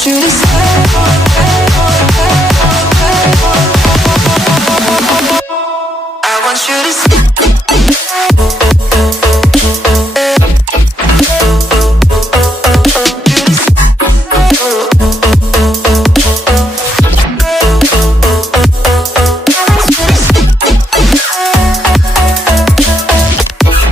should have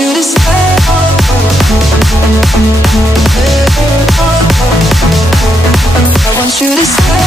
I want you to stay.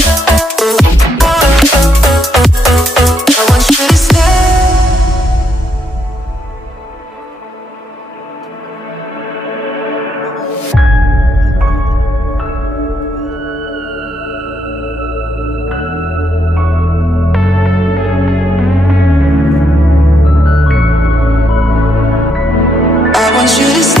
want you to stay.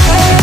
Hey.